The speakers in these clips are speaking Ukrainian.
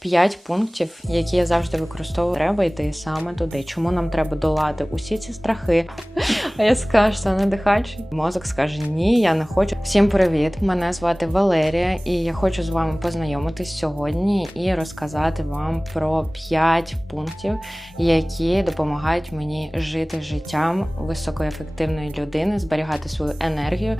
П'ять пунктів, які я завжди використовую. Треба йти саме туди. Чому нам треба долати усі ці страхи? А я скажу, що надихаючий. Мозок скаже: Ні, я не хочу. Всім привіт! Мене звати Валерія, і я хочу з вами познайомитись сьогодні і розказати вам про п'ять пунктів, які допомагають мені жити життям високоефективної людини, зберігати свою енергію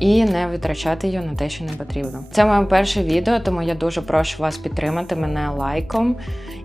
і не витрачати її на те, що не потрібно. Це моє перше відео, тому я дуже прошу вас підтримати мене kom.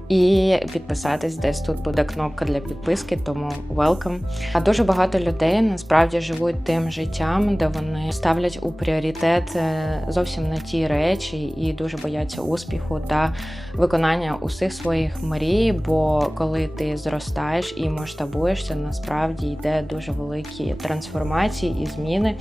І підписатись. Десь тут буде кнопка для підписки, тому welcome. А дуже багато людей насправді живуть тим життям, де вони ставлять у пріоритет е, зовсім не ті речі і дуже бояться успіху та виконання усіх своїх мрій. Бо коли ти зростаєш і масштабуєшся, насправді йде дуже великі трансформації і зміни.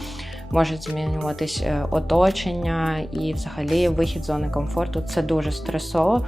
Можуть змінюватись е, оточення і, взагалі, вихід зони комфорту. Це дуже стресово.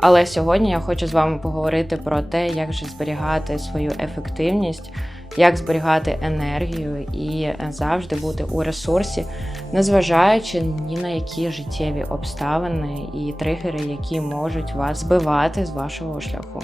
Але сьогодні я хочу з вами поговорити про те, як же зберігати свою ефективність, як зберігати енергію і завжди бути у ресурсі, незважаючи ні на які життєві обставини і тригери, які можуть вас збивати з вашого шляху.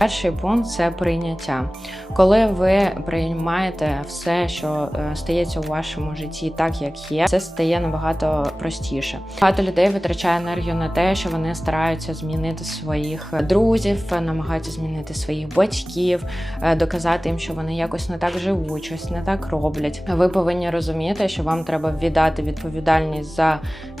Перший пункт це прийняття. Коли ви приймаєте все, що е, стається у вашому житті, так як є, це стає набагато простіше. Багато людей витрачає енергію на те, що вони стараються змінити своїх друзів, намагаються змінити своїх батьків, е, доказати їм, що вони якось не так живуть, щось не так роблять. Ви повинні розуміти, що вам треба віддати відповідальність за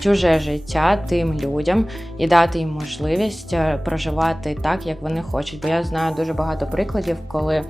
чуже життя тим людям і дати їм можливість е, проживати так, як вони хочуть. Бо я знаю дуже багато прикладів, коли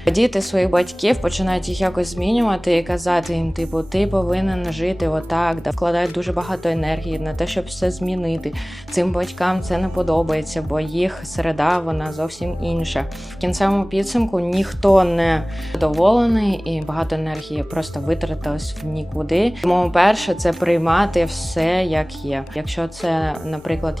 діти своїх батьків починають їх якось змінювати і казати їм, типу, ти повинен жити отак, да вкладають дуже багато енергії на те, щоб все змінити. Цим батькам це не подобається, бо їх середа вона зовсім інша. В кінцевому підсумку ніхто не задоволений, і багато енергії просто витратилось в нікуди. Тому перше це приймати все як є. Якщо це, наприклад,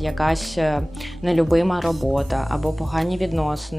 якась е, нелюбима робота або погані відносини.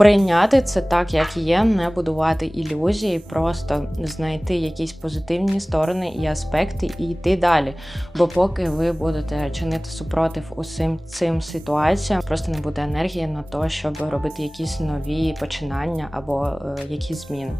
Прийняти це так, як є, не будувати ілюзії, просто знайти якісь позитивні сторони і аспекти і йти далі. Бо поки ви будете чинити супротив усім цим ситуаціям, просто не буде енергії на те, щоб робити якісь нові починання або е, якісь зміни.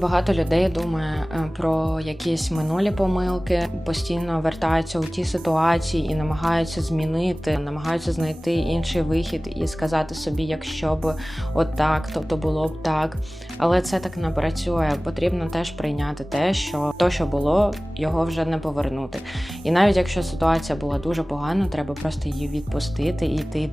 Багато людей думає е, про якісь минулі помилки, постійно вертаються у ті ситуації і намагаються змінити, намагаються знайти інший вихід і сказати собі, якщо б отак, то, то було б так. Але це так не працює. Потрібно теж прийняти те, що то, що було, його вже не повернути. І навіть якщо ситуація була дуже погана, треба просто її відпустити і йти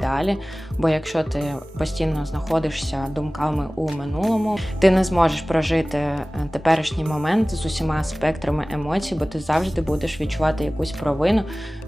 далі. Бо якщо ти постійно знаходишся думками у минулому, ти не зможеш прожити теперішній момент з усіма спектрами емоцій, бо ти завжди будеш відчувати якусь провину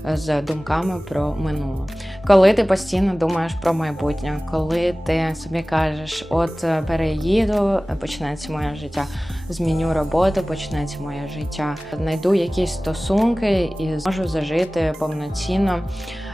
е, з думками про минуле. Коли ти постійно думаєш про майбутнє, коли ти собі кажеш, от е, переїду, почнеться моє життя, зміню роботу, почнеться моє життя, знайду якісь стосунки і зможу зажити повноцінно.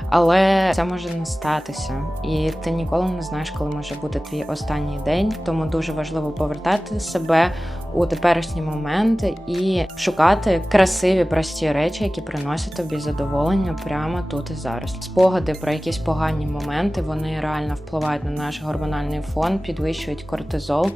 Але це може не статися, і ти ніколи не знаєш, коли може бути твій останній день. Тому дуже важливо повертати себе у теперішній момент і шукати красиві прості речі, які приносять тобі задоволення прямо тут і зараз. Спогади про якісь погані моменти вони реально впливають на наш гормональний фон, підвищують кортизол.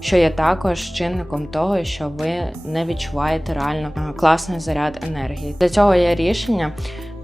Що є також чинником того, що ви не відчуваєте реально класний заряд енергії. Для цього є рішення.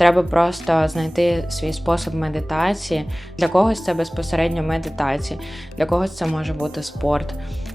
Треба просто знайти свій спосіб медитації. Для когось це безпосередньо медитація, для когось це може бути спорт,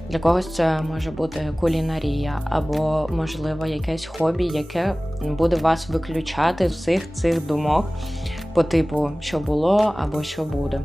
для когось це може бути кулінарія, або, можливо, якесь хобі, яке буде вас виключати з всіх цих думок по типу, що було або що буде.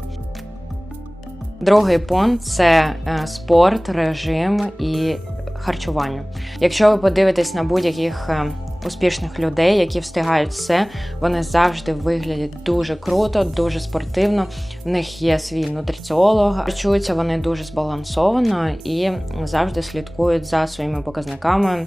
Другий пункт це е, спорт, режим і харчування. Якщо ви подивитесь на будь-яких е, успішних людей, які встигають все, вони завжди виглядять дуже круто, дуже спортивно. В них є свій нутриціолог, харчуються вони дуже збалансовано і завжди слідкують за своїми показниками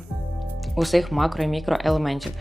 усіх макро і мікроелементів.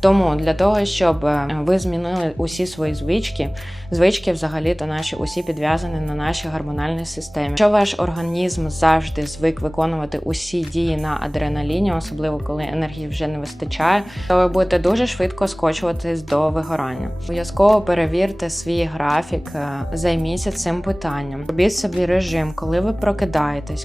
Тому для того, щоб е, ви змінили усі свої звички, звички взагалі то наші усі підв'язані на нашій гормональній системі. Якщо ваш організм завжди звик виконувати усі дії на адреналіні, особливо коли енергії вже не вистачає, то ви будете дуже швидко скочуватись до вигорання. Обов'язково перевірте свій графік, е, займіться цим питанням. Робіть собі режим, коли ви прокидаєтесь,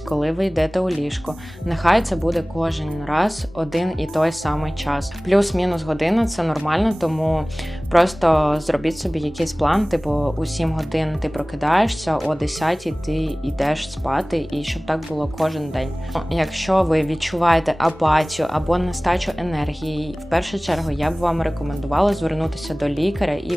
коли ви йдете у ліжко. Нехай це буде кожен раз один і той самий час. Плюс-мінус година це нормально, тому просто зробіть собі якийсь план. Типу, у 7 годин ти прокидаєшся, о 10 ти йдеш спати, і щоб так було кожен день. Ну, Якщо ви відчуваєте апатію або нестачу енергії, в першу чергу я б вам рекомендувала звернутися до лікаря і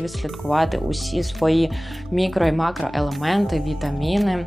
відслідкувати усі свої мікро і макроелементи, вітаміни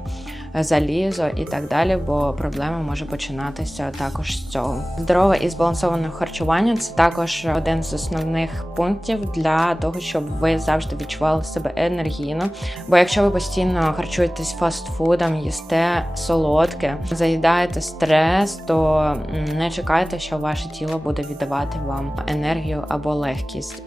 залізо і так далі, бо проблема може починатися також з цього. Здорове і збалансоване харчування це також один з основних пунктів для того, щоб ви завжди відчували себе енергійно. Бо якщо ви постійно харчуєтесь фастфудом, їсте солодке, заїдаєте стрес, то не чекайте, що ваше тіло буде віддавати вам енергію або легкість.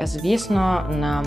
Звісно, на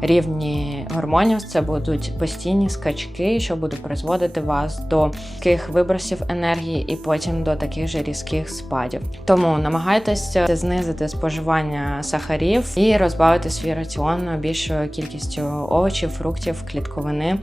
рівні гормонів це будуть постійні скачки, що будуть призводити вас до таких вибросів енергії і потім до таких же різких спадів. Тому намагайтеся знизити споживання сахарів і розбавити свій раціон більшою кількістю овочів, фруктів, клітковини.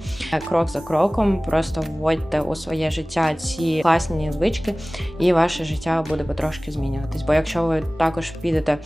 Крок за кроком просто вводьте у своє життя ці класні звички, і ваше життя буде потрошки змінюватись. Бо якщо ви також підете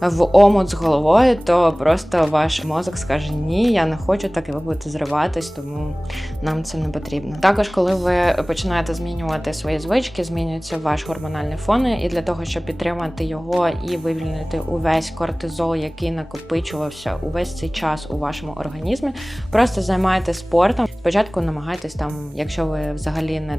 в омут з головою, то просто ваш мозок скаже Ні, я не хочу так, і ви будете зриватись, тому нам це не потрібно. Також, коли ви починаєте змінювати свої звички, змінюється ваш гормональний фон, і для того, щоб підтримати його і вивільнити увесь кортизол, який накопичувався увесь цей час у вашому організмі, просто займайтеся спортом. Спочатку намагайтесь там, якщо ви взагалі не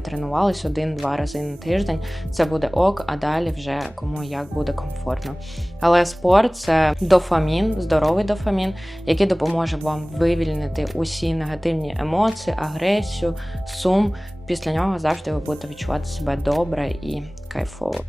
тренувались один-два рази на тиждень, це буде ок, а далі вже кому як буде комфортно. Але спорт це дофамін, здоровий дофамін, який допоможе вам вивільнити усі негативні емоції, агресію, сум. Після нього завжди ви будете відчувати себе добре і кайфово.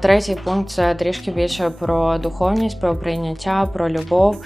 Третій пункт це трішки більше про духовність, про прийняття, про любов.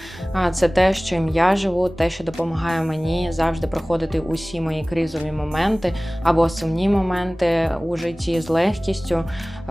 Це те, що я живу, те, що допомагає мені завжди проходити усі мої кризові моменти або сумні моменти у житті з легкістю.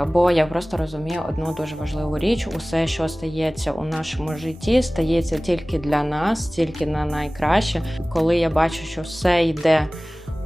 Бо я просто розумію одну дуже важливу річ: усе, що стається у нашому житті, стається тільки для нас, тільки на найкраще. Коли я бачу, що все йде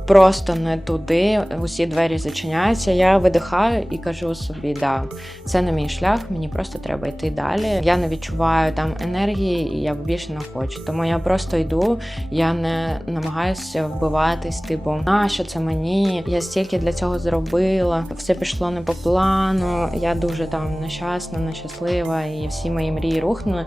просто не туди, усі двері зачиняються. Я видихаю і кажу собі, да, це не мій шлях, мені просто треба йти далі. Я не відчуваю там енергії, і я більше не хочу. Тому я просто йду, я не намагаюся вбиватись, типу, а що це мені? Я стільки для цього зробила, все пішло не по плану. Я дуже там нещасна, нещаслива, і всі мої мрії рухнули.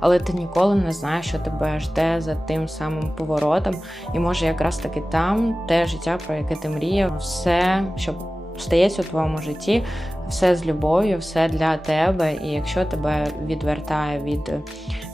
Але ти ніколи не знаєш, що тебе жде за тим самим поворотом. І може якраз таки там теж життя, про яке ти мріяв, все, що стається у твоєму житті, все з любов'ю, все для тебе. І якщо тебе відвертає від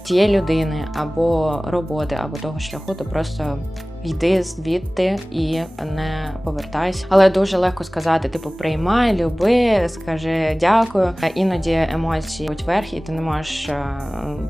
тієї людини або роботи, або того шляху, то просто йди звідти і не повертайся. Але дуже легко сказати: типу, приймай, люби, скажи дякую. Іноді емоції йдуть вверх, і ти не можеш е,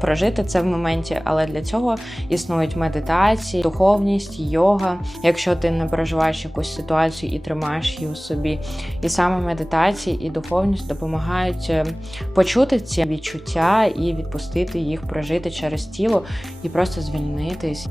прожити це в моменті. Але для цього існують медитації, духовність, йога. Якщо ти не переживаєш якусь ситуацію і тримаєш її у собі. І саме медитації і духовність допомагають е, почути ці відчуття і відпустити їх, прожити через тіло і просто звільнитись.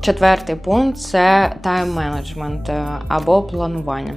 Четвертий пункт це тайм-менеджмент або планування.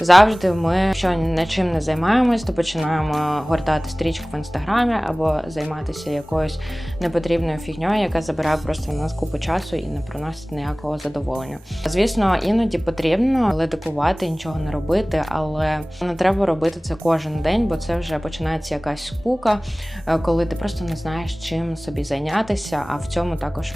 Завжди ми, якщо нічим не займаємось, то починаємо гортати стрічку в інстаграмі або займатися якоюсь непотрібною фігньою, яка забирає просто в нас купу часу і не приносить ніякого задоволення. Звісно, іноді потрібно ледикувати, нічого не робити, але не треба робити це кожен день, бо це вже починається якась скука, е, коли ти просто не знаєш, чим собі зайнятися, а в цьому також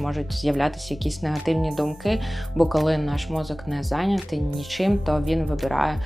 можуть з'являтися якісь негативні думки. Бо коли наш мозок не зайнятий нічим, то він вибирає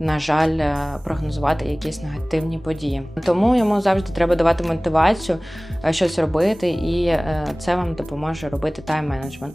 на жаль, е, прогнозувати якісь негативні події. Тому йому завжди треба давати мотивацію е, щось робити, і е, це вам допоможе робити тайм-менеджмент.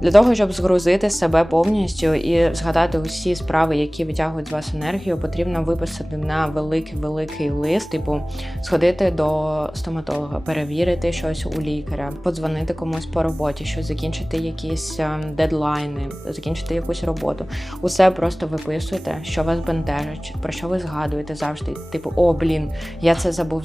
Для того, щоб згрузити себе повністю і згадати усі справи, які витягують з вас енергію, потрібно виписати на великий великий лист, типу сходити до стоматолога, перевірити щось у лікаря, подзвонити комусь по роботі, щось закінчити якісь е, дедлайни, закінчити якусь роботу. Усе просто виписуйте, що вас бентежить, про що ви згадуєте завжди. Типу, о, блін, я це забув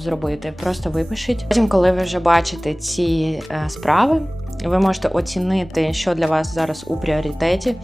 зробити. Просто випишіть. Потім, коли ви вже бачите ці е, справи. Ви можете оцінити, що для вас зараз у пріоритеті.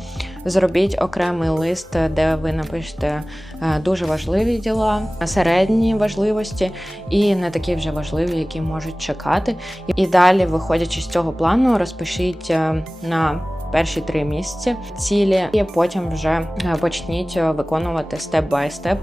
Зробіть окремий лист, де ви напишете е, дуже важливі діла, середні важливості і не такі вже важливі, які можуть чекати. І далі, виходячи з цього плану, розпишіть е, на перші три місяці цілі, і потім вже е, почніть виконувати степ бай степ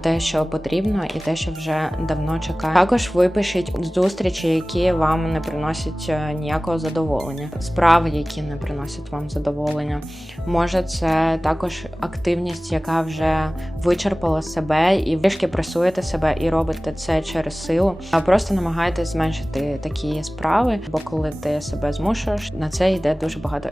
те, що потрібно, і те, що вже давно чекає. Також випишіть зустрічі, які вам не приносять е, ніякого задоволення, справи, які не приносять вам задоволення. Може, це також активність, яка вже вичерпала себе, і трішки пресуєте себе і робите це через силу. А просто намагайтесь зменшити такі справи, бо коли ти себе змушуєш, на це йде дуже багато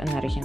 енергії.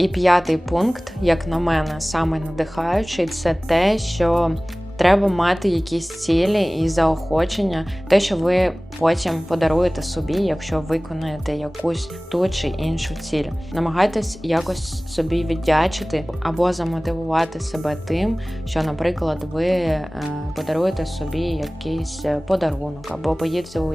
І п'ятий пункт, як на мене, саме надихаючий, це те, що треба мати якісь цілі і заохочення, те, що ви потім подаруєте собі, якщо виконаєте якусь ту чи іншу ціль. Намагайтесь якось собі віддячити або замотивувати себе тим, що, наприклад, ви е, подаруєте собі якийсь подарунок, або поїдете у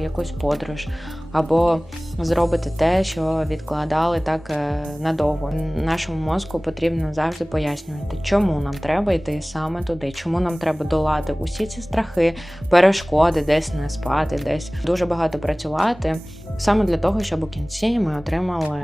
якусь подорож, або зробите те, що відкладали так е, надовго. Нашому мозку потрібно завжди пояснювати, чому нам треба йти саме туди, чому нам треба долати усі ці страхи, перешкоди, десь не спати, десь дуже багато працювати саме для того, щоб у кінці ми отримали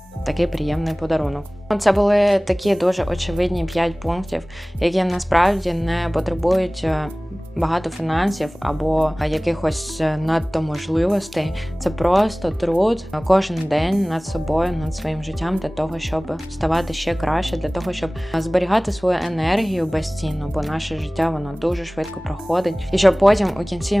такий приємний подарунок. Це були такі дуже очевидні 5 пунктів, які насправді не потребують е, багато фінансів або якихось е, надто можливостей. Це просто труд кожен день над собою, над своїм життям для того, щоб ставати ще краще, для того, щоб зберігати свою енергію безцінно, бо наше життя воно дуже швидко проходить. І щоб потім у кінці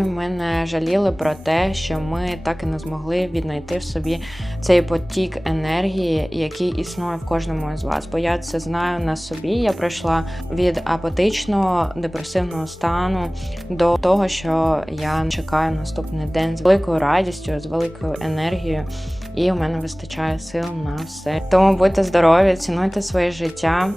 ми не жаліли про те, що ми так і не змогли віднайти в собі цей потік енергії, який існує в кожному з вас. Бо я це знаю на собі. Я пройшла від апатичного депресивного стану до того, що я чекаю наступний день з великою радістю, з великою енергією, і у мене вистачає сил на все. Тому будьте здорові, цінуйте своє життя,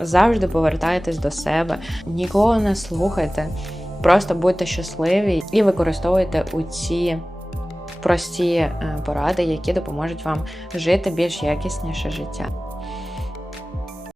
завжди повертайтесь до себе, нікого не слухайте, просто будьте щасливі і використовуйте у ці. Прості е, поради, які допоможуть вам жити більш якісніше життя.